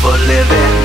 for living.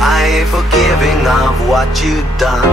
I ain't forgiving of what you've done.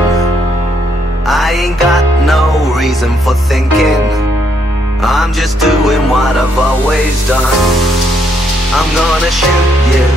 I ain't got no reason for thinking. I'm just doing what I've always done. I'm gonna shoot you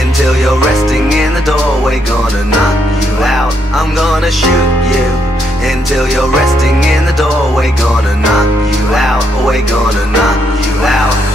until you're resting in the doorway. Gonna knock you out. I'm gonna shoot you until you're resting in the doorway. Gonna knock you out. We're gonna knock you out.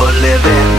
For living.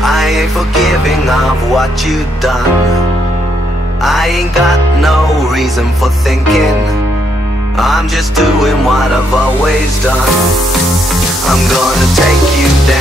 I ain't forgiving of what you've done. I ain't got no reason for thinking. I'm just doing what I've always done. I'm gonna take you down.